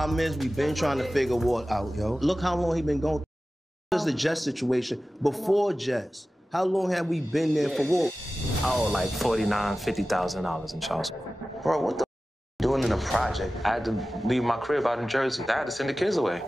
Problem is, we've been trying to figure Walt out, yo. Look how long he been going through. This is the Jess situation. Before Jess, how long have we been there for Walt? I owe like forty-nine, fifty thousand dollars in child support. Bro, what the doing in a project? I had to leave my crib out in Jersey. I had to send the kids away.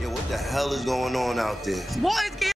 Yeah, what the hell is going on out there? Boys get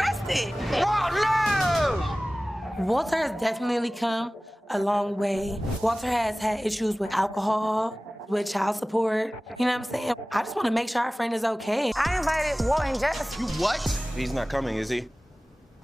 arrested. Walter has definitely come a long way. Walter has had issues with alcohol, with child support. You know what I'm saying? I just want to make sure our friend is okay. I invited Walt and Jess. You what? He's not coming, is he?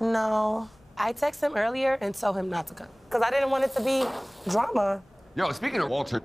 No. I texted him earlier and told him not to come because I didn't want it to be drama. Yo, speaking of Walter,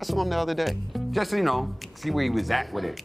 I saw him the other day. Just, so you know, see where he was at with it.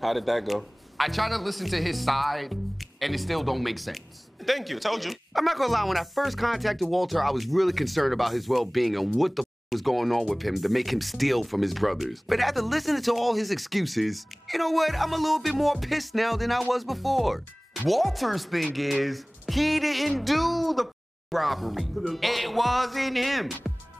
How did that go? I try to listen to his side, and it still don't make sense. Thank you. Told you. I'm not gonna lie, when I first contacted Walter, I was really concerned about his well-being and what the was going on with him to make him steal from his brothers. But after listening to all his excuses, you know what? I'm a little bit more pissed now than I was before. Walter's thing is, he didn't do the robbery. It wasn't him.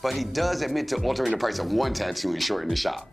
But he does admit to altering the price of one tattoo and shorting the shop.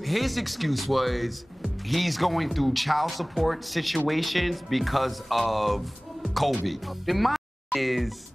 His excuse was he's going through child support situations because of COVID. And my is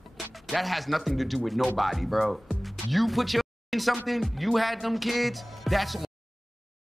that has nothing to do with nobody, bro. You put your in something, you had them kids, that's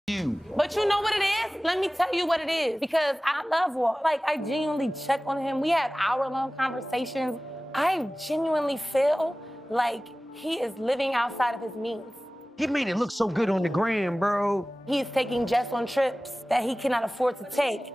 you. But you know what it is? Let me tell you what it is. Because I love Walt. Like, I genuinely check on him. We have hour-long conversations. I genuinely feel like he is living outside of his means. He made it look so good on the gram, bro. He's taking Jess on trips that he cannot afford to take.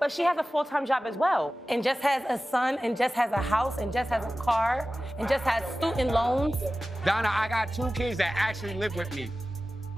But she has a full-time job as well. And Jess has a son, and Jess has a house, and Jess has a car, and Jess has student loans. Donna, I got two kids that actually live with me.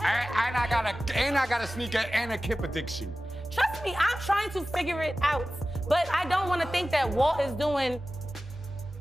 And, and I got a and I got a sneaker and a kip addiction. Trust me, I'm trying to figure it out. But I don't want to think that Walt is doing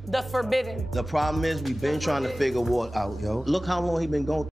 the forbidden. The problem is, we've been trying to figure Walt out, yo. Look how long he been going through.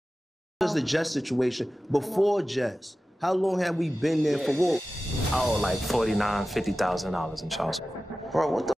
This is the Jess situation. Before Jess, how long have we been there for Walt? I owe like forty-nine, fifty thousand dollars in child support. Bro, what the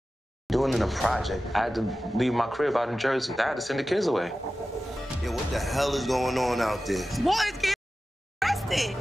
doing in a project? I had to leave my crib out in Jersey. I had to send the kids away. Yeah, what the hell is going on out there? Boys get arrested.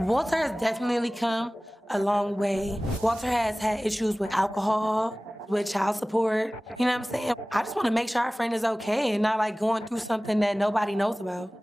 Walter has definitely come a long way. Walter has had issues with alcohol, with child support. You know what I'm saying? I just want to make sure our friend is okay and not like going through something that nobody knows about.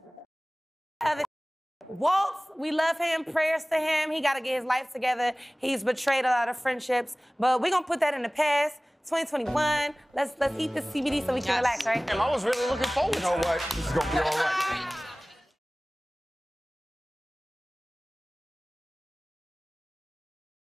Walt, we love him. Prayers to him. He got to get his life together. He's betrayed a lot of friendships, but we're gonna put that in the past. 2021. Let's let's eat this CBD so we can relax, right? Damn, I was really looking forward to You know what? This is gonna be all right.